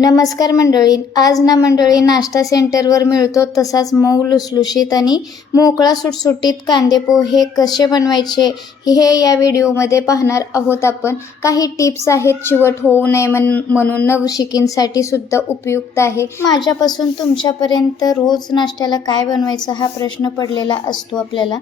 नमस्कार मंडळी आज ना मंडळी नाश्ता सेंटरवर मिळतो तसाच मऊ लुसलुशीत आणि मोकळा सुटसुटीत कांदे पोहे कसे बनवायचे हे या व्हिडिओमध्ये पाहणार आहोत आपण. काही टिप्स आहेत चिवट होऊ नये म्हणून नवशिकींसाठी सुद्धा उपयुक्त आहे. माझ्यापासून तुमच्यापर्यंत रोज नाश्त्याला काय बनवायचं हा प्रश्न पडलेला असतो आपल्याला.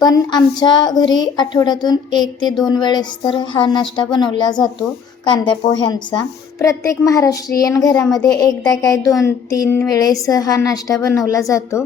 पण आमच्या घरी आठवड्यातून एक ते दोन वेळेस तर हा नाश्ता बनवला जातो. कांदा पोह्यांचा प्रत्येक महाराष्ट्रीयन घरामध्ये एकदा काय दोन तीन वेळेस हा नाश्ता बनवला जातो.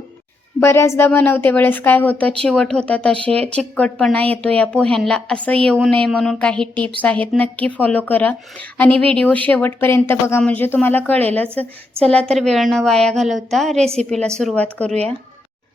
बऱ्याचदा बनवते वेळेस काय होतं चिवट होतात असे चिकटपणा येतो या पोह्यांना असं येऊ नये म्हणून काही टिप्स आहेत नक्की फॉलो करा. आणि व्हिडिओ शेवटपर्यंत बघा म्हणजे तुम्हाला कळेलच. चला तर वेळ न वाया घालवता रेसिपीला सुरुवात करूया.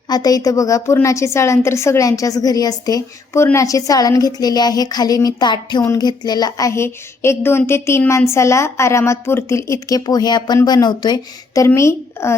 आता इथं बघा पुरणाची चाळण तर सगळ्यांच्याच घरी असते. पुरणाची चाळण घेतलेली आहे खाली मी ताट ठेवून घेतलेला आहे. एक दोन ते तीन माणसाला आरामात पुरतील इतके पोहे आपण बनवतोय. तर मी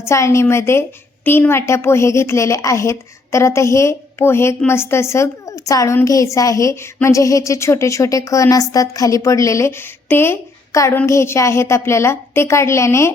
चाळणीमध्ये तीन वाट्या पोहे घेतलेले आहेत. तर आता हे पोहे मस्त असं चाळून घ्यायचं आहे. म्हणजे ह्याचे छोटे छोटे कण असतात खाली पडलेले ते काढून घ्यायचे आहेत आपल्याला. ते काढल्याने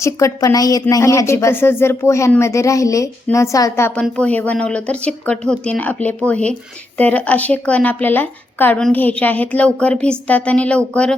चिकटपणा येत नाही अजिबात. तसंच जर पोह्यांमध्ये राहिले न चालता आपण पोहे बनवलं तर चिकट होतील आपले पोहे. तर असे कण आपल्याला काढून घ्यायचे आहेत. लवकर भिजतात आणि लवकर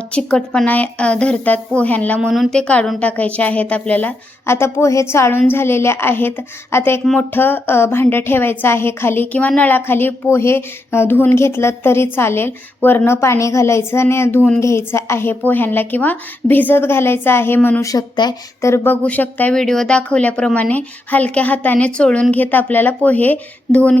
चिकटपणा धरतात पोह्यांना म्हणून ते काढून टाकायचे आहेत आपल्याला. आता पोहे चाळून झालेले आहेत. आता एक मोठं भांडं ठेवायचं आहे खाली किंवा नळाखाली पोहे धुवून घेतलं तरी चालेल. वरनं पाणी घालायचं आणि धुवून घ्यायचं आहे पोह्यांना किंवा भिजत घालायचं आहे म्हणू शकताय. तर बघू शकताय व्हिडिओ दाखवल्याप्रमाणे हलक्या हाताने चोळून घेत आपल्याला पोहे धुवून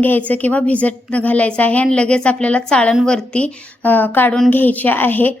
घ्यायचं किंवा भिजत घालायचं आहे आणि लगेच आपल्याला चाळणवरती काढून घ्यायचे आहे.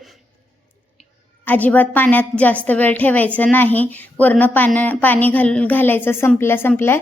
अजिबात पाण्यात जास्त वेळ ठेवायचं नाही. वरनं पानं पाणी घाल घालायचं संपल्या संपल्या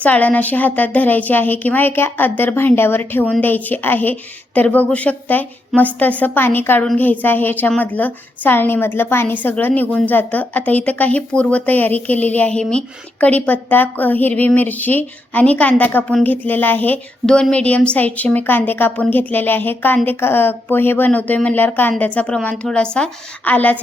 चाळण अशी हातात धरायची आहे किंवा एका आदर भांड्यावर ठेवून द्यायची आहे. तर बघू शकताय मस्त असं पाणी काढून घ्यायचं आहे. याच्यामधलं साळणीमधलं पाणी सगळं निघून जातं. आता इथं काही पूर्वतयारी केलेली आहे मी. कढीपत्ता क- हिरवी मिरची आणि कांदा कापून घेतलेला आहे. दोन मीडियम साईजचे मी कांदे कापून घेतलेले आहे. कांदे का पोहे बनवतोय म्हणल्यावर कांद्याचा प्रमाण थोडासा आलाच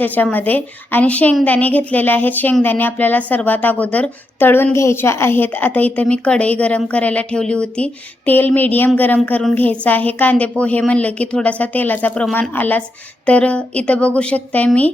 याच्यामध्ये. आणि शेंगदाणे घेतलेले आहेत. शेंगदाणे आपल्याला सर्वात अगोदर तळून घ्यायच्या आहेत. आता इथं मी कढई गरम करायला ठेवली होती. तेल मीडियम गरम करून घ्यायचं आहे. कांदे पोहे म्हणलं की थोडासा तेलाचा प्रमाण आलाच. तर इथं बघू शकताय मी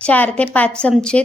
चार ते पाच चमचे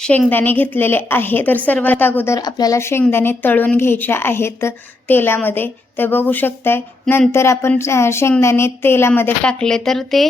शेंगदाणे घेतलेले आहे तर सर्वात अगोदर आपल्याला शेंगदाणे तळून घ्यायचे आहेत तेलामध्ये. तर बघू शकताय नंतर आपण शेंगदाणे तेलामध्ये टाकले तर ते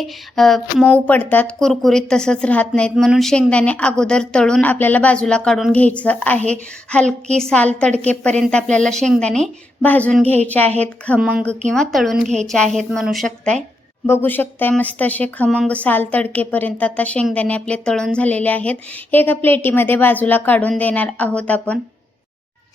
मऊ पडतात कुरकुरीत तसंच राहत नाहीत. म्हणून शेंगदाणे अगोदर तळून आपल्याला बाजूला काढून घ्यायचं आहे. हलकी साल तडकेपर्यंत आपल्याला शेंगदाणे भाजून घ्यायचे आहेत. खमंग किंवा तळून घ्यायचे आहेत म्हणू शकताय. बघू शकताय मस्त असे खमंग साल तडकेपर्यंत आता शेंगदाणे आपले तळून झालेले आहेत. हे एका प्लेटीमध्ये बाजूला काढून देणार आहोत आपण.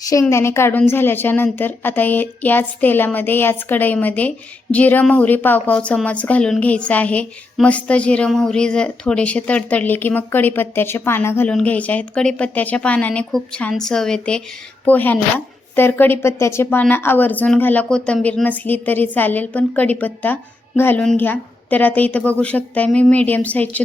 शेंगदाणे काढून झाल्याच्यानंतर आता याच तेलामध्ये याच कढईमध्ये जिरं मोहरी पाव पाव चमच घालून घ्यायचं आहे. मस्त जिरं मोहरी ज थोडेसे तडतडले की मग कढीपत्त्याचे पानं घालून घ्यायचे आहेत. कढीपत्त्याच्या पानाने खूप छान चव येते पोह्यांना तर कढीपत्त्याचे पानं आवर्जून घाला कोथिंबीर नसली तरी चालेल पण कढीपत्ता घालून घ्या. तर आता इथं बघू शकताय मी मीडियम साईजचे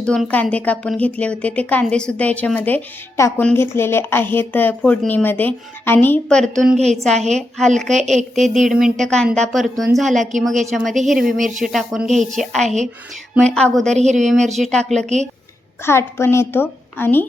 दोन कांदे कापून घेतले होते. ते कांदेसुद्धा याच्यामध्ये टाकून घेतलेले आहेत फोडणीमध्ये. आणि परतून घ्यायचं आहे. हलकं एक ते दीड मिनटं कांदा परतून झाला की मग याच्यामध्ये हिरवी मिरची टाकून घ्यायची आहे. मग अगोदर हिरवी मिरची टाकलं की खाट पण येतो आणि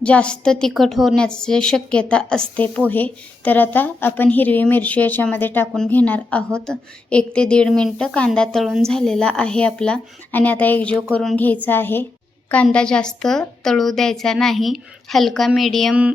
जास्त तिखट होण्याची शक्यता असते पोहे. तर आता आपण हिरवी मिरची याच्यामध्ये टाकून घेणार आहोत. एक ते दीड मिनटं कांदा तळून झालेला आहे आपला. आणि आता एकजीव करून घ्यायचा आहे. कांदा जास्त तळू द्यायचा नाही. हलका मीडियम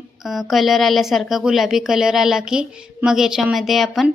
कलर आल्यासारखा गुलाबी कलर आला की मग याच्यामध्ये आपण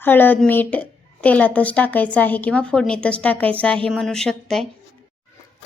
हळद मीठ तेलातच टाकायचं आहे किंवा फोडणीतच टाकायचं आहे म्हणू शकताय.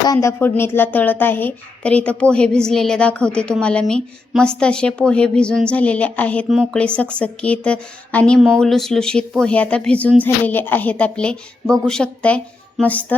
कांदा फोडणीतला तळत आहे. तर इथं पोहे भिजलेले दाखवते तुम्हाला मी. मस्त असे पोहे भिजून झालेले आहेत. मोकळे सकसकीत आणि मऊ लुसलुशीत पोहे आता भिजून झालेले आहेत आपले. बघू शकताय. मस्त.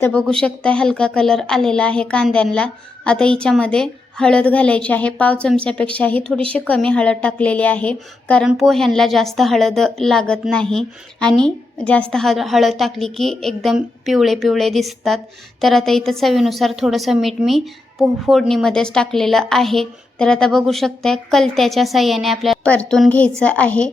तर बघू शकताय हलका कलर आलेला आहे कांद्यांना आता हिच्यामध्ये हळद घालायची आहे. पाव चमच्यापेक्षाही थोडीशी कमी हळद टाकलेली आहे. कारण पोह्यांना जास्त हळद लागत नाही. आणि जास्त हळ हळद टाकली की एकदम पिवळे पिवळे दिसतात. तर आता इथं चवीनुसार थोडंसं मीठ मी पो फोडणीमध्येच टाकलेलं आहे. तर आता बघू शकताय कलत्याच्या साह्याने आपल्याला परतून घ्यायचं आहे.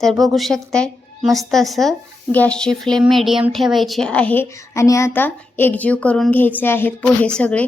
तर बघू शकताय मस्त असं गॅसची फ्लेम मिडियम ठेवायची आहे. आणि आता एकजीव करून घ्यायचे आहेत पोहे सगळे.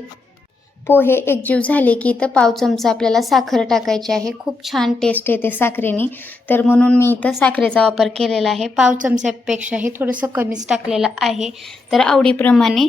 पोहे एकजीव झाले की इथं पाव चमचा आपल्याला साखर टाकायची आहे. खूप छान टेस्ट येते साखरेने. तर म्हणून मी इथं साखरेचा वापर केलेला आहे. पाव चमच्यापेक्षाही थोडंसं कमीच टाकलेलं आहे. तर आवडीप्रमाणे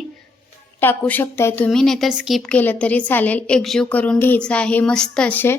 टाकू शकताय तुम्ही नाहीतर स्किप केलं तरी चालेल. एकजीव करून घ्यायचं आहे. मस्त असे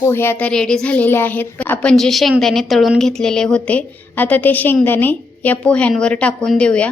पोहे आता रेडी झालेले आहेत. आपण जे शेंगदाणे तळून घेतलेले होते आता ते शेंगदाणे या पोह्यांवर टाकून देऊया.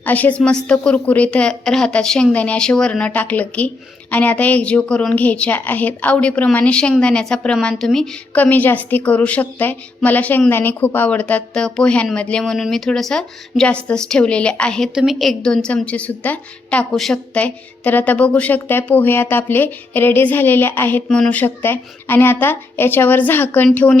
असेच मस्त कुरकुरीत राहतात शेंगदाणे असे वरणं टाकलं की. आणि आता एकजीव करून घ्यायच्या आहेत. आवडीप्रमाणे शेंगदाण्याचा प्रमाण तुम्ही कमी जास्ती करू शकताय. मला शेंगदाणे खूप आवडतात पोह्यांमधले म्हणून मी थोडंसं जास्तच ठेवलेले आहेत. तुम्ही एक दोन चमचेसुद्धा टाकू शकताय. तर आता बघू शकताय पोहे आता आपले रेडी झालेले आहेत म्हणू शकताय. आणि आता याच्यावर झाकण ठेवून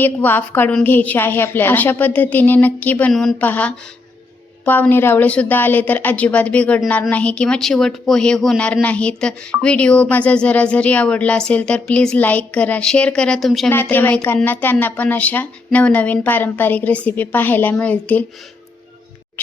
एक वाफ काढून घ्यायची आहे आपल्याला. अशा पद्धतीने नक्की बनवून पहा. पाहुणे रावळेसुद्धा आले तर अजिबात बिघडणार नाही किंवा चिवट पोहे होणार नाहीत. व्हिडिओ माझा जरा जरी आवडला असेल तर प्लीज लाईक करा शेअर करा तुमच्या नातेवाईकांना त्यांना पण अशा नवनवीन पारंपरिक रेसिपी पाहायला मिळतील.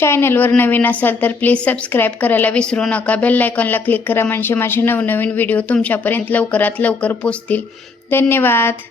चॅनलवर नवीन असाल तर प्लीज सबस्क्राईब करायला विसरू नका. बेल आयकॉनला क्लिक करा म्हणजे माझे नवनवीन व्हिडिओ तुमच्यापर्यंत लवकरात लवकर पोचतील. धन्यवाद.